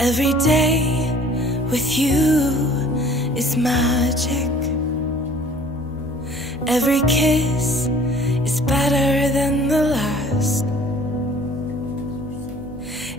Every day with you is magic. Every kiss is better than the last.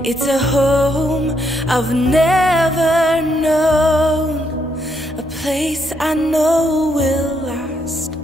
It's a home I've never known, a place I know will last.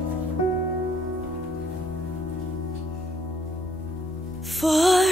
For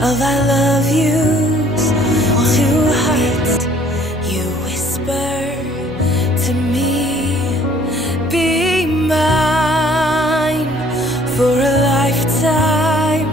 of I love yous, two hearts, you whisper to me, be mine. For a lifetime,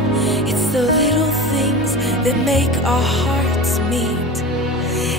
it's the little things that make our hearts meet.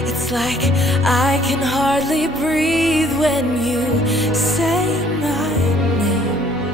It's like I can hardly breathe when you say my name.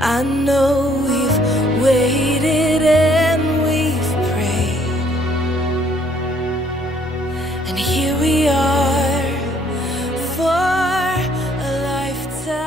I know waited and we've prayed, and here we are for a lifetime.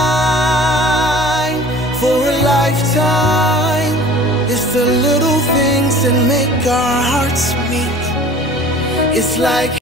The little things that make our hearts meet. It's like